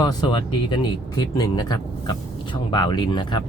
ก็สวัสดีกันอีกคลิปหนึ่งนะครับ กับช่องบ่าวลินนะครับ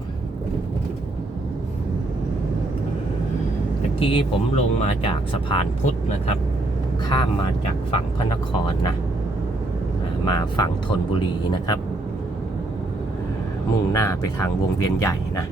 ตะกี้ผมลงมาจากสะพานพุทธนะครับ ข้ามมาจากฝั่งพระนครนะมาฝั่งธนบุรีนะครับ มุ่งหน้าไปทางวงเวียนใหญ่นะ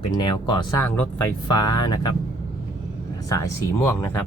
เป็นแนวก่อสร้างรถไฟฟ้านะครับ สายสีม่วงนะครับ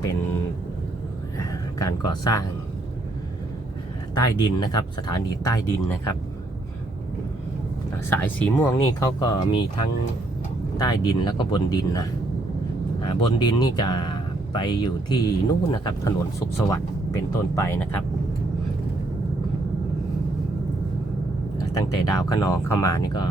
เป็นการก่อสร้างใต้ดินนะครับ สถานีใต้ดินนะครับ สายสีม่วงนี่เขาก็มีทั้งใต้ดินแล้วก็บนดินนะบนดินนี่จะไปอยู่ที่นู่นนะครับ ถนนสุขสวัสดิ์เป็นต้นไปนะครับ ตั้งแต่ดาวขนองเข้ามานี่ก็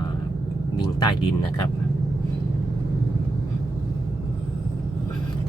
วิ่งใต้ดินนะครับ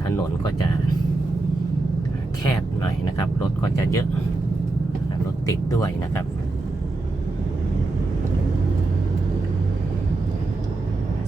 ถนนก็จะแคบหน่อยนะครับ รถก็จะเยอะ รถติดด้วยนะครับ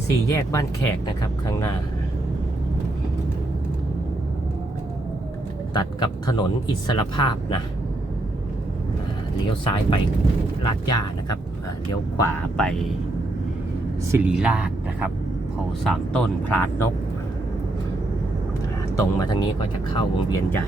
สี่แยกบ้านแขกนะครับข้างหน้า ตัดกับถนนอิสรภาพนะเลี้ยวซ้ายไปลาดย่านะครับเลี้ยวขวาไปสิริราชนะครับโพสามต้นพลาดนก รงมาทางนี้ก็จะเข้าวงเวียนใหญ่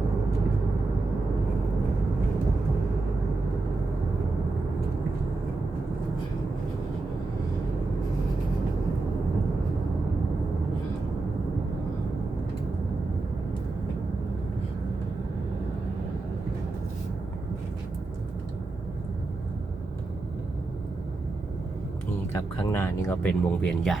นี่ครับข้างหน้านี่ก็เป็นวงเวียนใหญ่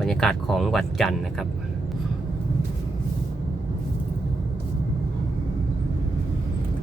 บรรยากาศของวันจันทร์นะครับ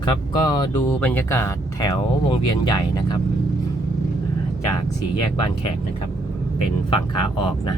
ครับก็ดูบรรยากาศแถววงเวียนใหญ่นะครับ จากสี่แยกบ้านแขกนะครับ เป็นฝั่งขาออกนะ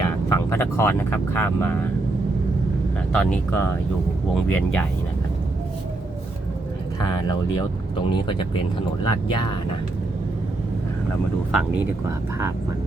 จาก ฝั่งพระนครนะครับ ข้ามมา ตอนนี้ก็อยู่วงเวียนใหญ่นะครับ ถ้าเราเลี้ยวตรงนี้ก็จะเป็นถนนลาดย่านะ เรามาดูฝั่งนี้ดีกว่าภาพมัน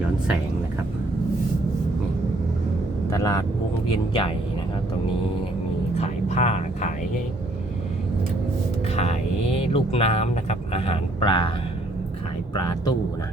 ย้อนแสงนะครับ ตลาดวงเวียนใหญ่นะครับ ตรงนี้มีขายผ้าขาย ขายลูกน้ำนะครับ อาหารปลา ขายปลาตู้นะ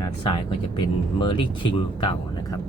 ด้านซ้ายก็จะเป็นเมอร์ลี่คิงเก่านะครับ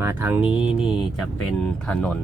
มาทางนี้นี่จะเป็นถนน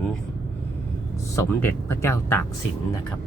สมเด็จพระเจ้าตากสินนะครับ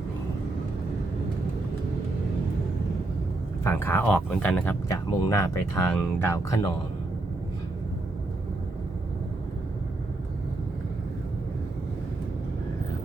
ฝั่งขาออกเหมือนกันนะครับ จะมุ่งหน้าไปทางดาวขนอง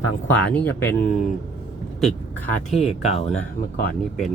ฝั่งขวานี่จะเป็น ตึกคาเท่เก่านะ เมื่อก่อนนี่เป็น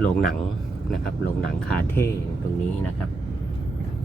โรงหนังนะครับโรงหนังคาเท่ตรงนี้นะครับ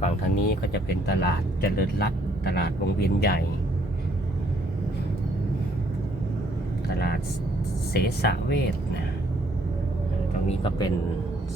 ฝั่งทางนี้ก็จะเป็นตลาดเจริญรัตตลาดวงเวียนใหญ่ ตลาดเสสะเวทนะตรงนี้ก็เป็น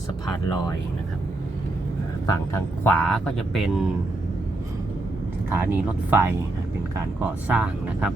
สะพานลอยนะครับ ฝั่งทางขวาก็จะเป็นสถานีรถไฟเป็นการก่อสร้างนะครับ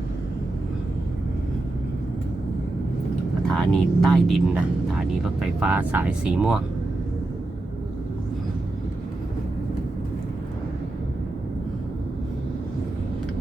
ส ถานีใต้ดินนะสถานีรถไฟฟ้าสายสีม่วง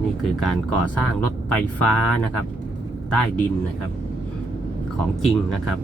นี่คือการก่อสร้างรถไฟฟ้านะครับ ใต้ดินนะครับ ของจริงนะครับ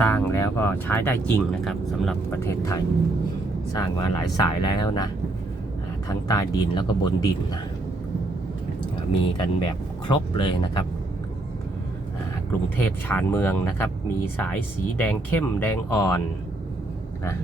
สร้างแล้วก็ใช้ได้จริงนะครับสำหรับประเทศไทย สร้างมาหลายสายแล้วนะ ทั้งใต้ดินแล้วก็บนดินนะมีกันแบบครบเลยนะครับ กรุงเทพชานเมืองนะครับ มีสายสีแดงเข้มแดงอ่อนนะ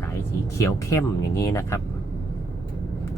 สายสีเขียวเข้มอย่างนี้นะครับ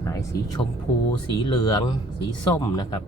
สายสีชมพูสีเหลือง สีส้มนะครับ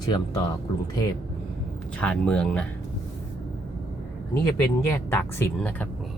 เชื่อมต่อกรุงเทพชานเมืองนะอันนี้จะเป็นแยกตากสินนะครับนี่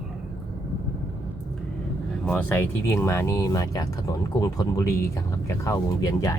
มอไซค์ที่วิ่งมานี่มาจากถนนกรุงธนบุรีครับจะเข้าวงเวียนใหญ่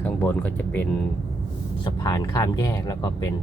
ข้างบนก็จะเป็น สะพานข้ามแยกแล้วก็เป็น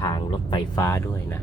ทางรถไฟฟ้าด้วยนะ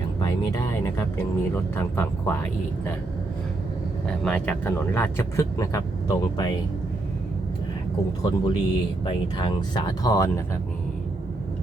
ยังไปไม่ได้นะครับ ยังมีรถทางฝั่งขวาอีกนะ มาจากถนนราชพฤกษ์นะครับ ตรงไปกรุงธนบุรีไปทางสาทรนะครับนี่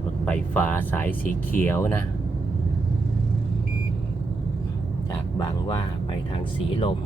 รถไฟฟ้าสายสีเขียวนะ จากบางว่าไปทางสีลม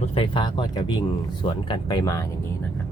รถไฟฟ้าก็จะวิ่งสวนกันไปมาอย่างนี้นะครับ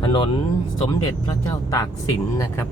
ถนนสมเด็จพระเจ้าตากสินนะครับ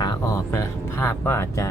ขาออกนะภาพก็อาจจะ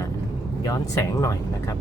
ย้อนแสงหน่อยนะครับ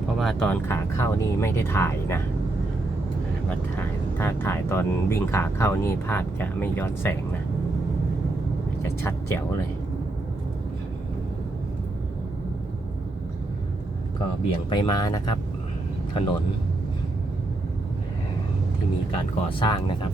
เพราะว่าตอนขาเข้านี่ไม่ได้ถ่ายนะมาถ่ายถ้าถ่ายตอนวิ่งขาเข้านี่ภาพจะไม่ย้อนแสงนะ จะชัดแจ๋วเลย ก็เบี่ยงไปมานะครับ ถนน ที่มีการก่อสร้างนะครับ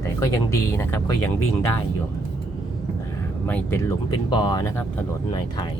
แต่ก็ยังดีนะครับก็ยังวิ่งได้อยู่ ไม่เป็นหลุมเป็นบ่อนะครับ ถนนในไทย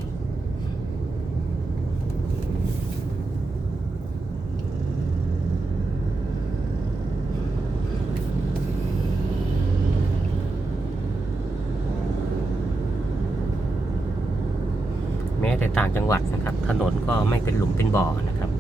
แม้แต่ต่างจังหวัดนะครับ ถนนก็ไม่เป็นหลุมเป็นบ่อนะครับ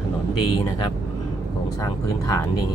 ถนนดีนะครับโครงสร้างพื้นฐานนี่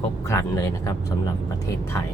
ครบครันเลยนะครับสำหรับประเทศไทย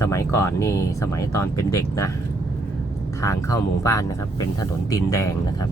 สมัยก่อนนี่สมัยตอนเป็นเด็กนะ ทางเข้าหมู่บ้านนะครับ เป็นถนนดินแดงนะครับ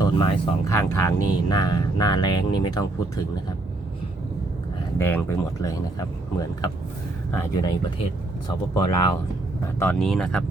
ต้นไม้สองข้างทางนี่หน้าหน้าแรงนี่ไม่ต้องพูดถึงนะครับ แดงไปหมดเลยนะครับ เหมือนกับออยู่ในประเทศสปปลาวอ่าตอนนี้นะครับ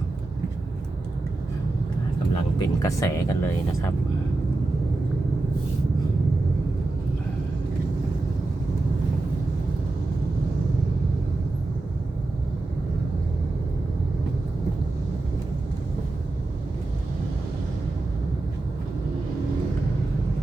ำลังเป็นกระแสกันเลยนะครับ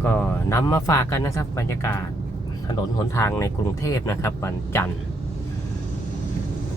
ก็นำมาฝากกันนะครับ บรรยากาศถนนหนทางในกรุงเทพนะครับ วันจันทร์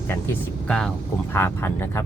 จันทร์ที่ 19 กุมภาพันธ์นะครับ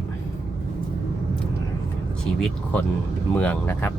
ชีวิตคนเมืองนะครับ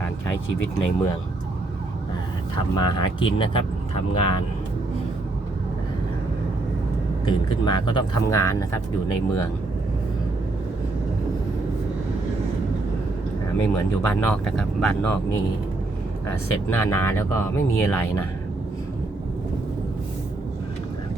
การใช้ชีวิตในเมืองอาทำมาหากินนะครับทำงาน ตื่นขึ้นมาก็ต้องทำงานนะครับ อยู่ในเมืองอไม่เหมือนอยู่บ้านนอกนะครับ บ้านนอกนี่เสร็จหน้านาแล้วก็ไม่มีอะไรนะ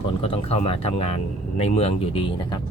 คนก็ต้องเข้ามาทำงานในเมืองอยู่ดีนะครับ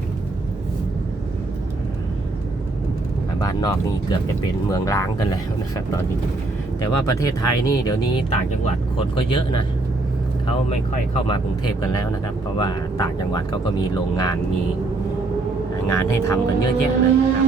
อ่า บ้านนอกนี่เกือบจะเป็นเมืองร้างกันแล้วนะครับตอนนี้ แต่ว่าประเทศไทยนี่เดี๋ยวนี้ต่างจังหวัดคนก็เยอะนะเขาไม่ค่อยเข้ามากรุงเทพกันแล้วนะครับ เพราะว่าต่างจังหวัดเขาก็มีโรงงานมีงานให้ทำกันเยอะแยะเลยนะครับ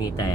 มีแต่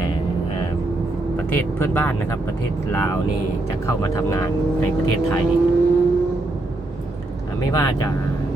ประเทศเพื่อนบ้านนะครับ ประเทศลาวนี่จะเข้ามาทำงานในประเทศไทย ไม่ว่าจะ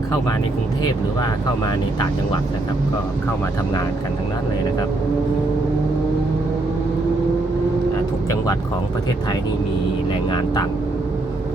เข้ามาในกรุงเทพหรือว่าเข้ามาในต่างจังหวัดนะครับ ก็เข้ามาทำงานกันทั้งนั้นเลยนะครับ ทุกจังหวัดของประเทศไทยนี่มีแรงงานต่าง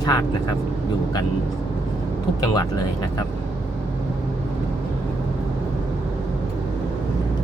ชาตินะครับ อยู่กันทุกจังหวัดเลยนะครับ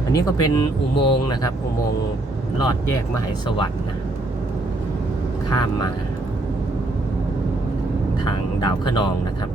อันนี้ก็เป็นอุโมงค์นะครับ อุโมงค์ลอดแยกมหาสวรรค์นะข้ามมา ทางดาวขนองนะครับ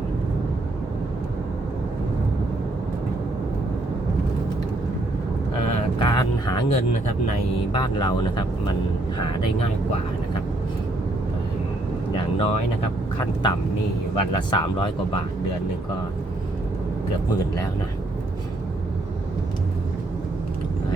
อ่า การหาเงินนะครับในบ้านเรานะครับ มันหาได้ง่ายกว่านะครับ อย่างน้อยนะครับ ขั้นต่ำนี่วันละ 300 กว่าบาทเดือนหนึ่งก็เกือบหมื่นแล้วนะ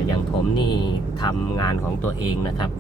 อย่างผมนี่ทำงานของตัวเองนะครับ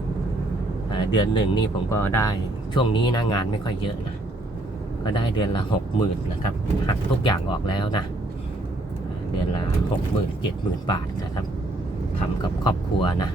เดือนหนึ่งนี่ผมก็ได้ช่วงนี้นะงานไม่ค่อยเยอะนะก็ได้เดือนละหกหมื่นนะครับหักทุกอย่างออกแล้วนะเดือนละหกหมื่นเจ็ดหมื่นบาทนะครับ ทำกับครอบครัวนะ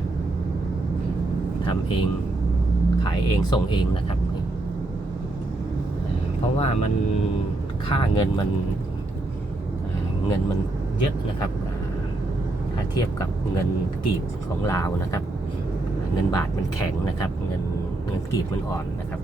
ทำเองขายเองส่งเองนะครับ เพราะว่ามันค่าเงินมันเงินมันเยอะนะครับ ถ้าเทียบกับเงินกีบของลาวนะครับ เงินบาทมันแข็งนะครับ เงินเงินกีบมันอ่อนนะครับ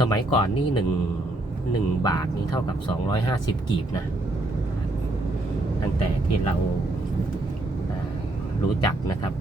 สมัยก่อนนี่หนึ่งหนึ่งบาทนี่เท่ากับสองร้อยห้าสิบกีบนะ ตั้งแต่ที่เรา รู้จักนะครับ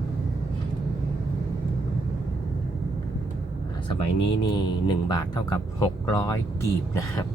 สมัยนี้นี่หนึ่งบาทเท่ากับหกร้อยกีบนะครับ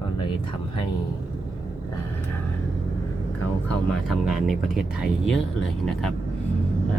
ก็เลยทำให้เขาเข้ามาทำงานในประเทศไทยเยอะเลยนะครับ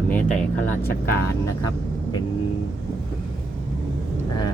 แม้แต่ข้าราชการนะครับเป็น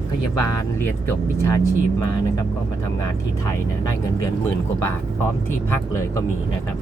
พยาบาลเรียนจบวิชาชีพมานะครับ ก็มาทำงานที่ไทยนะได้เงินเดือนหมื่นกว่าบาท พร้อมที่พักเลยก็มีนะครับ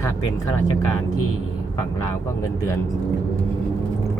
ถ้าเป็นข้าราชการที่ฝั่งลาวก็เงินเดือน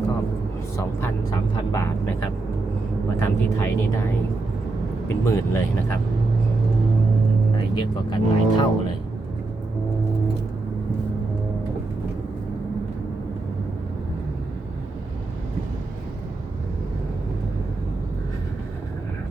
ก็สองพันสามพันบาทนะครับ มาทำที่ไทยนี่ได้เป็นหมื่นเลยนะครับได้เยอะกว่ากันหลายเท่าเลย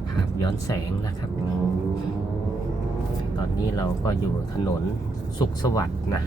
ภาพย้อนแสงนะครับ อนนี้เราก็อยู่ถนนสุขสวัสดิ์นะ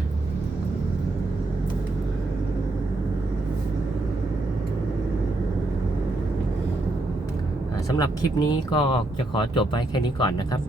สำหรับคลิปนี้ก็จะขอจบไว้แค่นี้ก่อนนะครับ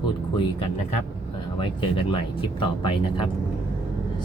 พูดคุยกันนะครับอ่าไว้เจอกันใหม่คลิปต่อไปนะครับ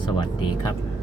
สวัสดีครับ